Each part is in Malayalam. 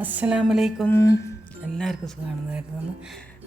അസ്സലാമലൈക്കും. എല്ലാവർക്കും സുഖമാണെന്നായിരുന്നു.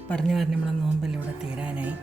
പറഞ്ഞു പറഞ്ഞ് നമ്മളെ നോമ്പെല്ലാം തീരാനായി.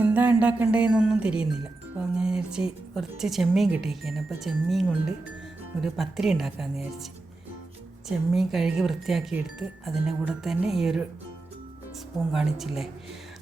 എന്താ ഉണ്ടാക്കേണ്ടതെന്നൊന്നും തിരിയുന്നില്ല. അപ്പോൾ ഞാൻ വിചാരിച്ച് കുറച്ച് ചെമ്മീൻ കിട്ടിയിരിക്കുകയാണ് അപ്പോൾ ചെമ്മീൻ കൊണ്ട് ഒരു പത്തിരി ഉണ്ടാക്കാമെന്ന് വിചാരിച്ച്. ചെമ്മീൻ കഴുകി വൃത്തിയാക്കി എടുത്ത് അതിന്റെ കൂടെ തന്നെ ഈ ഒരു സ്പൂൺ കാണിച്ചില്ലേ?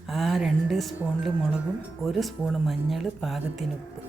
ആ രണ്ട് സ്പൂണിൽ മുളകും ഒരു സ്പൂൺ മഞ്ഞൾ പാകത്തിന് ഉപ്പ്.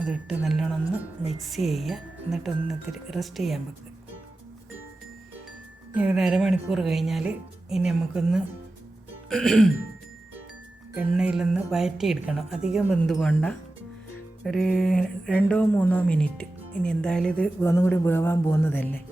അതിട്ട് നല്ലോണം ഒന്ന് മിക്സ് ചെയ്യുക. എന്നിട്ട് ഒന്ന് ഇത്തിരി റെസ്റ്റ് ചെയ്യാൻ വെക്കുക. ഒരു അരമണിക്കൂർ കഴിഞ്ഞാൽ ഇനി നമുക്കൊന്ന് എണ്ണയിലൊന്ന് വയറ്റിയെടുക്കണം. അധികം വെന്ത് പോണ്ട. ഒരു രണ്ടോ മൂന്നോ മിനിറ്റ്. ഇനി എന്തായാലും ഇത് ഒന്നും കൂടി വേവാൻ പോകുന്നതല്ലേ?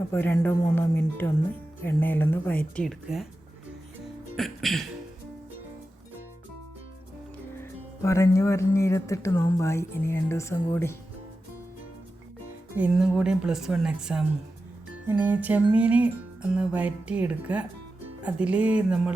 അപ്പോൾ രണ്ടോ മൂന്നോ മിനിറ്റ് ഒന്ന് എണ്ണയിലൊന്ന് വയറ്റിയെടുക്കുക. പറഞ്ഞു പറഞ്ഞ് ഇരുപത്തെട്ട് നോമ്പായി. ഇനി രണ്ട് ദിവസം കൂടി. ഇന്നും കൂടിയും പ്ലസ് വൺ എക്സാമും. ഇനി ചെമ്മീൻ ഒന്ന് വഴറ്റിയെടുക്കുക അതിൽ നമ്മൾ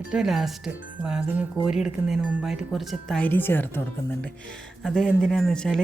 ഏറ്റവും ലാസ്റ്റ് അതിന് കോരിയെടുക്കുന്നതിന് മുമ്പായിട്ട് കുറച്ച് തരി ചേർത്ത് കൊടുക്കുന്നുണ്ട്. അത് എന്തിനാന്ന് വെച്ചാൽ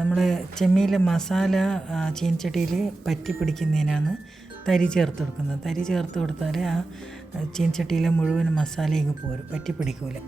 നമ്മൾ ചെമ്മീനിലെ മസാല ചീനച്ചട്ടിയിൽ പറ്റി പിടിക്കുന്നതിനാണ് തരി ചേർത്ത് കൊടുക്കുന്നത്. തരി ചേർത്ത് കൊടുത്താൽ ആ ചീനച്ചട്ടിയിലെ മുഴുവൻ മസാല ഇങ്ങ് പോരും പറ്റി പിടിക്കൂല.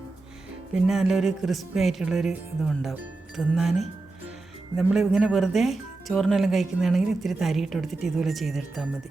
പിന്നെ നല്ലൊരു ക്രിസ്പി ആയിട്ടുള്ളൊരു ഇതും ഉണ്ടാവും. തിന്നാൻ നമ്മൾ ഇങ്ങനെ വെറുതെ ചോറിനെല്ലാം കഴിക്കുന്നതാണെങ്കിൽ ഇത്തിരി തരിയിട്ട് കൊടുത്തിട്ട് ഇതുപോലെ ചെയ്തെടുത്താൽ മതി.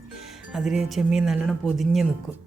അതിൽ ചെമ്മീൻ നല്ലോണം പൊതിഞ്ഞ് നിൽക്കും.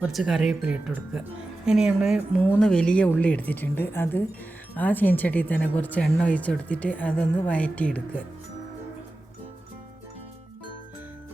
കുറച്ച് കറിവേപ്പില ഇട്ട് കൊടുക്കുക. ഇനി നമ്മൾ മൂന്ന് വലിയ ഉള്ളി എടുത്തിട്ടുണ്ട്. അത് ആ ചീനച്ചട്ടിയിൽ തന്നെ കുറച്ച് എണ്ണ ഒഴിച്ച് കൊടുത്തിട്ട് അതൊന്ന് വയറ്റിയെടുക്കുക.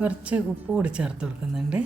കുറച്ച് ഉപ്പ് കൂടി ചേർത്ത് കൊടുക്കുന്നുണ്ട്.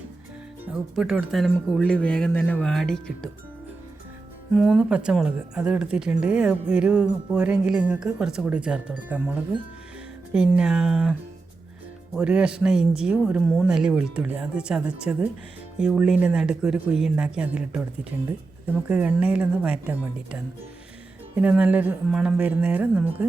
ഉപ്പിട്ട് കൊടുത്താൽ നമുക്ക് ഉള്ളി വേഗം തന്നെ വാടി കിട്ടും. മൂന്ന് പച്ചമുളക് അത് എടുത്തിട്ടുണ്ട്. എരിവ് പോരെങ്കിൽ നിങ്ങൾക്ക് കുറച്ച് കൂടി ചേർത്ത് കൊടുക്കാം മുളക്. പിന്നെ ഒരു കഷ്ണം ഇഞ്ചിയും ഒരു മൂന്നല്ലി വെളുത്തുള്ളി. അത് ചതച്ചത് ഈ ഉള്ളീന്റെ നടുക്ക് ഒരു കുഴി ഉണ്ടാക്കി അതിലിട്ട് കൊടുത്തിട്ടുണ്ട്. നമുക്ക് എണ്ണയിലൊന്ന് മാറ്റാൻ വേണ്ടിയിട്ടാണ്. പിന്നെ നല്ലൊരു മണം വരുന്ന നേരം നമുക്ക്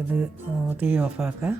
ഇത് തീ ഓഫാക്കാം.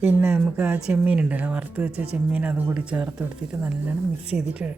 പിന്നെ നമുക്ക് ആ ചെമ്മീൻ ഉണ്ടല്ലോ വറുത്ത് വെച്ച ചെമ്മീൻ അതും കൂടി ചേർത്ത് കൊടുത്തിട്ട് നല്ലോണം മിക്സ് ചെയ്തിട്ട്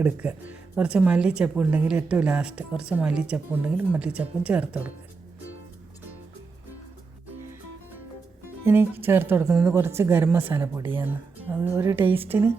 എടുക്കുക. കുറച്ച് മല്ലിച്ചപ്പ് ഉണ്ടെങ്കിൽ ഏറ്റവും ലാസ്റ്റ് കുറച്ച് മല്ലിച്ചപ്പ് ഉണ്ടെങ്കിൽ മല്ലിച്ചപ്പും ചേർത്ത് കൊടുക്കുക. ഇനി ചേർത്ത് കൊടുക്കുന്നത് കുറച്ച് ഗരം മസാല പൊടിയാണ്. അത് ഒരു ടേസ്റ്റിന്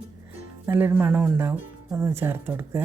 നല്ലൊരു മണം ഉണ്ടാവും. അതൊന്ന് ചേർത്ത് കൊടുക്കുക.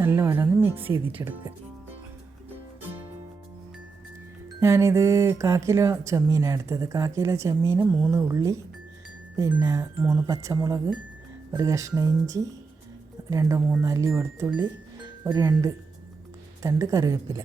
നല്ലപോലെ ഒന്ന് മിക്സ് ചെയ്തിട്ടെടുക്കുക ഞാനിത് കാക്കിലോ ചെമ്മീനാണ് എടുത്തത്. കാക്കിലോ ചെമ്മീന് മൂന്ന് ഉള്ളി പിന്നെ മൂന്ന് പച്ചമുളക് ഒരു കഷ്ണം ഇഞ്ചി രണ്ടോ മൂന്ന് അല്ലി വെളുത്തുള്ളി ഒരു രണ്ട് തണ്ട് കറിവേപ്പില.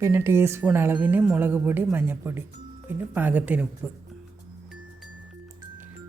പിന്നെ ടീസ്പൂൺ അളവിന് മുളക് പൊടി മഞ്ഞൾപ്പൊടി പിന്നെ പാകത്തിന് ഉപ്പ്.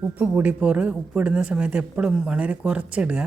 ഉപ്പ് കൂടിപ്പോറ് ഉപ്പ് ഇടുന്ന സമയത്ത് എപ്പോഴും വളരെ കുറച്ചിടുക.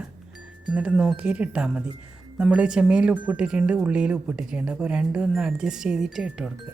എന്നിട്ട് നോക്കിയിട്ട് ഇട്ടാൽ മതി. നമ്മൾ ചെമ്മീനിൽ ഉപ്പിട്ടിട്ടുണ്ട് ഉള്ളിയിൽ ഉപ്പ് ഉപ്പിട്ടിട്ടുണ്ട് അപ്പോൾ രണ്ടും ഒന്ന് അഡ്ജസ്റ്റ് ചെയ്തിട്ട് ഇട്ട് കൊടുക്കുക.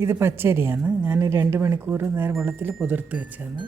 ഇത് പച്ചരിയാണ്. ഞാൻ രണ്ട് മണിക്കൂർ നേരം വെള്ളത്തിൽ പുതിർത്ത് വെച്ചതാണ്.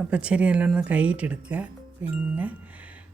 ആ പച്ചരി എല്ലാം ഒന്ന് കൈയിട്ടെടുക്കുക പിന്നെ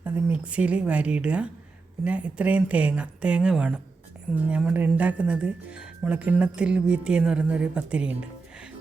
അത് മിക്സിയിൽ വാരിയിടുക. പിന്നെ ഇത്രയും തേങ്ങ തേങ്ങ വേണം. നമ്മൾ ഉണ്ടാക്കുന്നത് നമ്മളെ കിണ്ണത്തിൽ വീത്തി എന്ന് പറയുന്നൊരു പത്തിരിയുണ്ട്.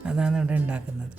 അതാണ് ഇവിടെ ഉണ്ടാക്കുന്നത്.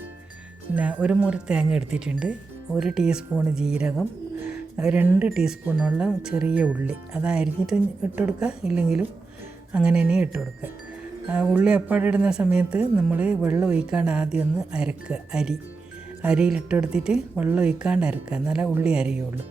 പിന്നെ ഒരു മുറി തേങ്ങ എടുത്തിട്ടുണ്ട്. ഒരു ടീസ്പൂണ് ജീരകം രണ്ട് ടീസ്പൂണുള്ള ചെറിയ ഉള്ളി. അത് അരിഞ്ഞിട്ട് ഇട്ട് കൊടുക്കുക ഇല്ലെങ്കിലും അങ്ങനെ തന്നെ ഇട്ട് കൊടുക്കുക. ഉള്ളി അപ്പാടിടുന്ന സമയത്ത് നമ്മൾ വെള്ളം ഒഴിക്കാണ്ട് ആദ്യം ഒന്ന് അരക്കുക അരി. അരിയിലിട്ട് കൊടുത്തിട്ട് വെള്ളം ഒഴിക്കാണ്ട് അരക്കുക. എന്നാലേ ഉള്ളി അരിയുള്ളൂ.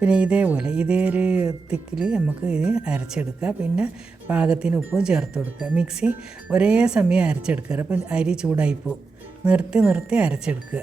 പിന്നെ ഇതേപോലെ ഇതേ ഒരു തിക്കിൽ നമുക്ക് ഇത് അരച്ചെടുക്കുക. പിന്നെ പാകത്തിന് ഉപ്പും ചേർത്ത് കൊടുക്കുക. മിക്സി ഒരേ സമയം അരച്ചെടുക്കുക. അപ്പം അരി ചൂടായി പോകും നിർത്തി നിർത്തി അരച്ചെടുക്കുക.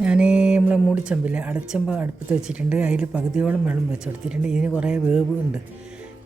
ഞാൻ നമ്മളെ മൂടിച്ചമ്പില്ല അടച്ചമ്പ അടുപ്പത്ത് വെച്ചിട്ടുണ്ട്. അതിൽ പകുതിയോളം വെള്ളം വെച്ച് കൊടുത്തിട്ടുണ്ട്. ഇതിന് കുറേ വേവ് ഉണ്ട്.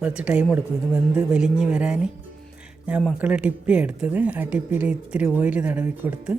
കുറച്ച് ടൈം എടുക്കും. ഇത് വെന്ത് വലിഞ്ഞ് വരാൻ ഞാൻ മക്കളെ ടിപ്പി എടുത്തത്. ആ ടിപ്പിയിൽ ഇത്തിരി ഓയിൽ തടവി കൊടുത്ത്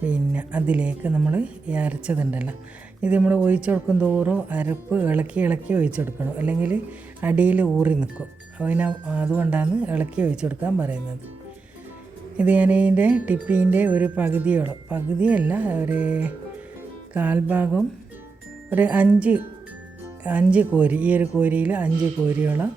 പിന്നെ അതിലേക്ക് നമ്മൾ ഈ അരച്ചതുണ്ടല്ലോ. ഇത് നമ്മൾ ഒഴിച്ചു കൊടുക്കും തോറും അരപ്പ് ഇളക്കി ഇളക്കി ഒഴിച്ചു കൊടുക്കണം. അല്ലെങ്കിൽ അടിയിൽ ഊറി നിൽക്കും. അതിനെ അതുകൊണ്ടാണ് ഇളക്കി ഒഴിച്ചു കൊടുക്കാൻ പറയുന്നത്. ഇത് ഞാൻ ഇതിന്റെ ടിപ്പീന്റെ ഒരു പകുതിയോളം. പകുതിയല്ല ഒരു കാൽഭാഗം ഒരു അഞ്ച് അഞ്ച് കോരി ഈ ഒരു കോരിയിൽ അഞ്ച് കോരിയോളം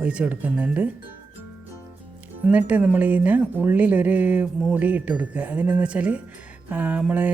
ഒഴിച്ചു കൊടുക്കുന്നുണ്ട്. എന്നിട്ട് നമ്മൾ ഇതിന് ഉള്ളിലൊരു മൂടി ഇട്ട് കൊടുക്കുക. അതിനെന്ന് വെച്ചാൽ നമ്മളെ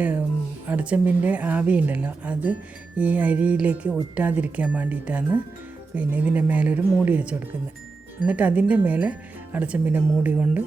അടച്ചമ്പിന്റെ ആവി ഉണ്ടല്ലോ അത് ഈ അരിയിലേക്ക് ഒറ്റാതിരിക്കാൻ വേണ്ടിയിട്ടാണ് പിന്നെ ഇതിന്റെ മേലെ ഒരു മൂടി വെച്ച് കൊടുക്കുന്നത്. എന്നിട്ട് അതിന്റെ മേലെ അടച്ചമ്പിന്റെ മൂടി കൊണ്ട്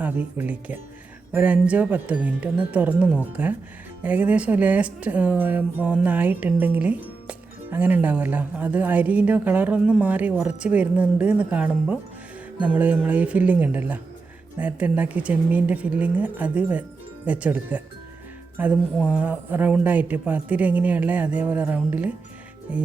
ആവി കൊള്ളിക്കുക ഒരു അഞ്ചോ പത്തോ മിനിറ്റ് ഒന്ന് തുറന്ന് നോക്കുക. ഏകദേശം ലേസ്റ്റ് ഒന്നായിട്ടുണ്ടെങ്കിൽ അങ്ങനെ ഉണ്ടാവുമല്ലോ. അത് അരിന്റെ കളറൊന്ന് മാറി ഉറച്ച് വരുന്നുണ്ട് എന്ന് കാണുമ്പോൾ നമ്മൾ നമ്മളെ ഈ ഫില്ലിംഗ് ഉണ്ടല്ലോ. നേരത്തെ ഉണ്ടാക്കിയ ചെമ്മീന്റെ ഫില്ലിങ് അത് വെച്ചെടുക്കുക. അത് റൗണ്ടായിട്ട് പത്തിരി എങ്ങനെയുള്ള അതേപോലെ റൗണ്ടിൽ ഈ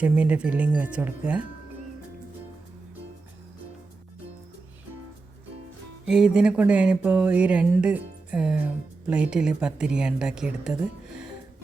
ചെമ്മീന്റെ ഫില്ലിങ് വെച്ച് കൊടുക്കുക ഈ ഇതിനെ കൊണ്ട് ഞാനിപ്പോൾ ഈ രണ്ട് പ്ലേറ്റിൽ പത്തിരിയാണ് ഉണ്ടാക്കിയെടുത്തത്.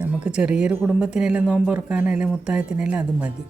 നമുക്ക് ചെറിയൊരു കുടുംബത്തിനെല്ലാം നോമ്പ് തുറക്കാനല്ല മുത്തായത്തിനെല്ലാം അത് മതി.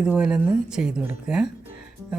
ഇതുപോലൊന്ന് ചെയ്ത് കൊടുക്കുക.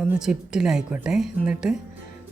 ഒന്ന് ചുറ്റിലായിക്കോട്ടെ. എന്നിട്ട്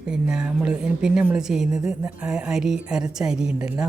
പിന്നെ നമ്മൾ പിന്നെ നമ്മൾ ചെയ്യുന്നത് അരി അരച്ച അരി ഉണ്ടല്ലോ.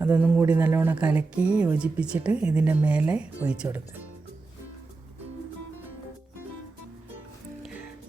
അതൊന്നും കൂടി നല്ലോണം കലക്കി യോജിപ്പിച്ചിട്ട് ഇതിന്റെ മേലെ ഒഴിച്ചു കൊടുക്കുക.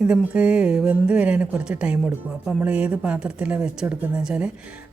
ഇത് നമുക്ക് വെന്ത് വരാൻ കുറച്ച് ടൈം എടുക്കും. അപ്പോൾ നമ്മൾ ഏത് പാത്രത്തിലാണ് വെച്ചെടുക്കുന്നത് വെച്ചാൽ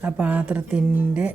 ആ പാത്രത്തിന്റെ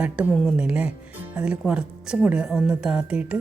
തട്ട് മുങ്ങുന്നില്ലേ? അതിൽ കുറച്ചും കൂടി ഒന്ന് താത്തിയിട്ട്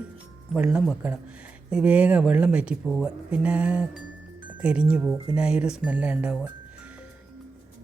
വെള്ളം വെക്കണം. വേഗം വെള്ളം വറ്റി പോവുക. പിന്നെ കരിഞ്ഞു പോവും. പിന്നെ ആ ഒരു സ്മെല്ലാണ് ഉണ്ടാവുക.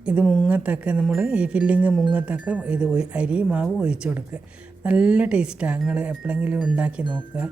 ഇത് മുങ്ങത്തൊക്കെ നമ്മൾ ഈ ഫില്ലിങ് മുങ്ങത്തൊക്കെ ഇത് അരി മാവ് ഒഴിച്ചു കൊടുക്കുക. നല്ല ടേസ്റ്റാണ് നിങ്ങൾ എപ്പോഴെങ്കിലും ഉണ്ടാക്കി നോക്കുക.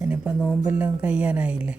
ഞാനിപ്പോൾ നോമ്പെല്ലാം കഴിയാനായില്ലേ?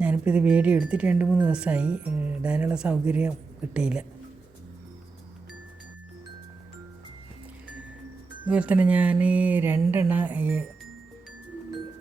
ഞാനിപ്പോൾ ഇത് വേടി എടുത്തിട്ട് രണ്ട് മൂന്ന് ദിവസമായി ഇടാനുള്ള സൗകര്യം കിട്ടിയില്ല. അതുപോലെ തന്നെ ഞാൻ രണ്ടെണ്ണ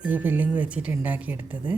ഈ ഫില്ലിംഗ് വെച്ചിട്ട് ഉണ്ടാക്കിയെടുത്തത്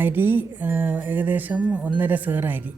അരി ഏകദേശം ഒന്നര സേർ അരി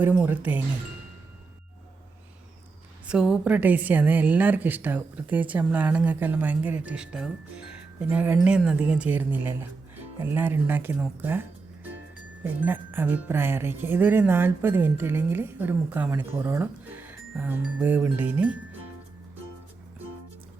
ഒരു മുറി തേങ്ങ. സൂപ്പർ ടേസ്റ്റിയാണ് എല്ലാവർക്കും ഇഷ്ടമാവും പ്രത്യേകിച്ച് നമ്മൾ ആണുങ്ങൾക്കെല്ലാം ഭയങ്കരമായിട്ട് ഇഷ്ടമാവും പിന്നെ എണ്ണയൊന്നും അധികം ചേരുന്നില്ലല്ലോ. എല്ലാവരും ഉണ്ടാക്കി നോക്കുക. പിന്നെ അഭിപ്രായം അറിയിക്കുക. ഇതൊരു നാൽപ്പത് മിനിറ്റ് അല്ലെങ്കിൽ ഒരു മുക്കാൽ മണിക്കൂറോളം വേവുണ്ട് ഇതിന്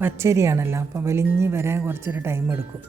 പച്ചരിയാണല്ലോ. അപ്പോൾ വലിഞ്ഞ് വരാൻ കുറച്ചൊരു ടൈം എടുക്കും.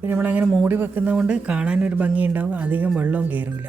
പിന്നെ നമ്മളങ്ങനെ മൂടി വെക്കുന്നതുകൊണ്ട് കാണാനൊരു ഭംഗിയുണ്ടാവും. അധികം വെള്ളവും കയറില്ല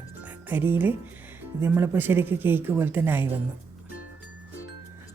അരിയിൽ ഇത് നമ്മളിപ്പോൾ ശരിക്കും കേക്ക് പോലെ തന്നെ ആയി വന്നു.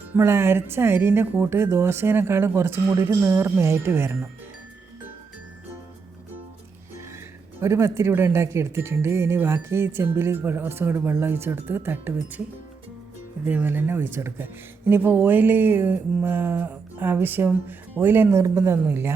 നമ്മൾ അരച്ച അരീന്റെ കൂട്ട് ദോശേനേക്കാളും കുറച്ചും കൂടി ഒരു നേർമയായിട്ട് വരണം. ഒരു പത്തിരി ഇവിടെ ഉണ്ടാക്കി എടുത്തിട്ടുണ്ട്. ഇനി ബാക്കി ചെമ്പിൽ കുറച്ചും കൂടി വെള്ളം ഒഴിച്ചെടുത്ത് തട്ട് വെച്ച് ഇതേപോലെ തന്നെ ഒഴിച്ചു കൊടുക്കുക. ഇനിയിപ്പോൾ ഓയിൽ ആവശ്യം ഓയിൽ നിർബന്ധമൊന്നുമില്ല.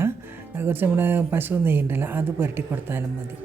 കുറച്ച് നമ്മുടെ പശു നെയ്യുണ്ടല്ലോ അത് പുരട്ടി കൊടുത്താലും മതി.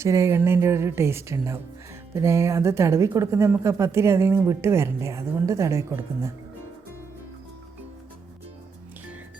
ചെറിയ എണ്ണേന്റെ ഒരു ടേസ്റ്റ് ഉണ്ടാവും. പിന്നെ അത് തടവി കൊടുക്കുന്ന നമുക്ക് ആ പത്തിരി അതിൽ നിന്ന് വിട്ട് വരണ്ടേ? അതുകൊണ്ട് തടവി കൊടുക്കുന്ന.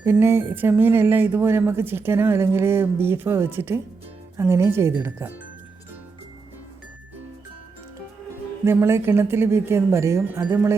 പിന്നെ ചെമ്മീനെല്ലാം ഇതുപോലെ നമുക്ക് ചിക്കനോ അല്ലെങ്കിൽ ബീഫോ വെച്ചിട്ട് അങ്ങനെയും ചെയ്തെടുക്കാം. നമ്മൾ കിണത്തിൽ വീത്തിയെന്ന് പറയും അത് നമ്മൾ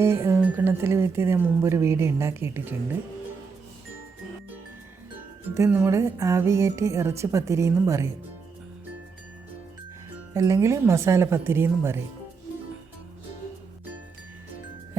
കിണത്തിൽ വീത്തിയത് ഞാൻ മുമ്പ് ഒരു വീഡിയോ ഉണ്ടാക്കിയിട്ടിട്ടുണ്ട്. ഇത് നമ്മൾ ആവി കയറ്റി ഇറച്ചി പത്തിരി എന്നും പറയും. അല്ലെങ്കിൽ മസാല പത്തിരി എന്നും പറയും.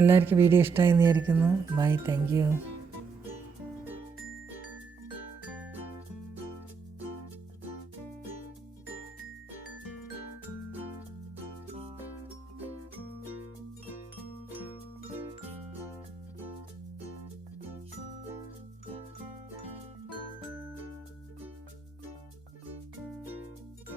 എല്ലാവർക്കും വീഡിയോ ഇഷ്ടമായി എന്ന് വിചാരിക്കുന്നു. Bye thank you.